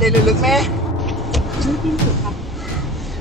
ได้ลึกๆแม่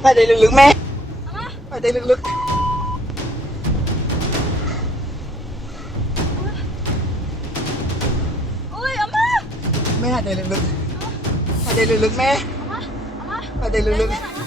ไปเด้ลึกๆแม่ไปเด้ลึกอุ้ยอม่ๆแม่ได้ลึกๆไปเด้ลึกๆแม่อาม่าไปได้ลึกๆ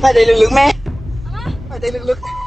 ไปเด้ลึกๆแม่ไปเด้ลึกๆ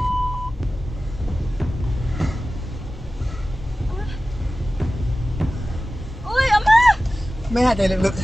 แม่หายใจลึก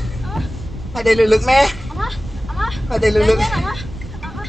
ๆหายใจลึกๆแม่อาม่าอาม่าหายใจลึกอาม่าอาม่าๆ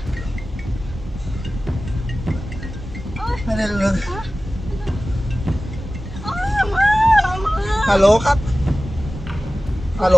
หายใจลึกอาม่าอาม่าๆฮัลโหลครับฮัลโหล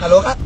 ฮัลโหลครับ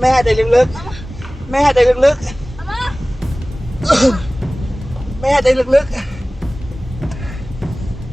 แม่หายใจลึกๆแม่หายใจลึกอาม่าๆแม่หายใจลึกๆ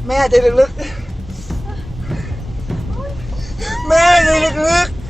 แม่หายใจลึกๆ แม่หายใจลึกๆ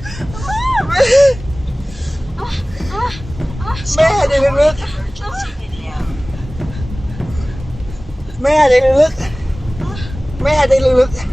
แม่หายใจลึกๆ แม่หายใจลึกๆ แม่หายใจลึกๆ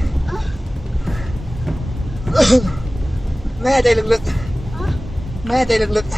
แม่หายใจลึกๆ แม่หายใจลึกๆ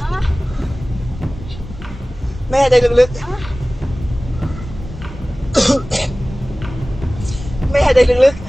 อาม่าแม่หายใจลึกๆ แม่ หายใจลึกๆ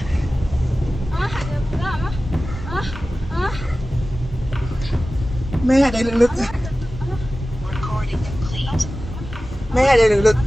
แม่หายใจลึกๆ แม่หายใจลึกๆ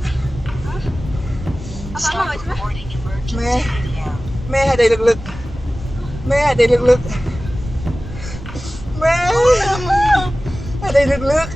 แม่ แม่หายใจลึกๆ แม่หายใจลึกๆ แม่หายใจลึก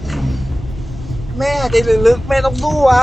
ๆ แม่หายใจลึกๆ แม่ต้องสู้ไว้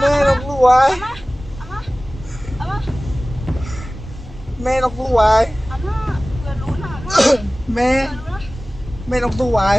แม่ต้อง ไว้แม่นงตู้ไว้แม่แม่นงตู้ไว้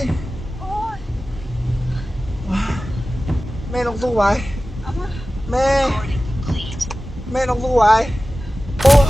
แม่นงตู้ไว้แม่แม่นงตู้ไว้โอ้ย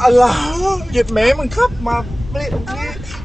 อะไรหยิบแม่มึงครับมาเรียก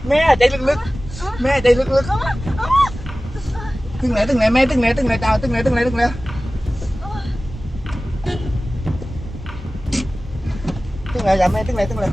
แม่ใจลึกๆแม่ใจลึกๆ từng lẻ từng lẻ mẹ từng lẻ từng lẻ chào từng lẻ từng lẻ từng lẻ từng lẻ giảm dạ, mẹ từng lẻ từng lẻ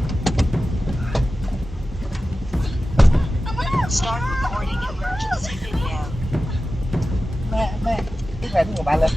mẹ mẹ từng lẻ từng lẻ ba lần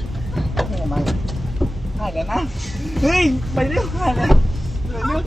từng lẻ ba lần hai lần á ê mày đứa hai lần lần nữa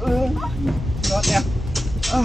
ừ. Nó đẹp ờ.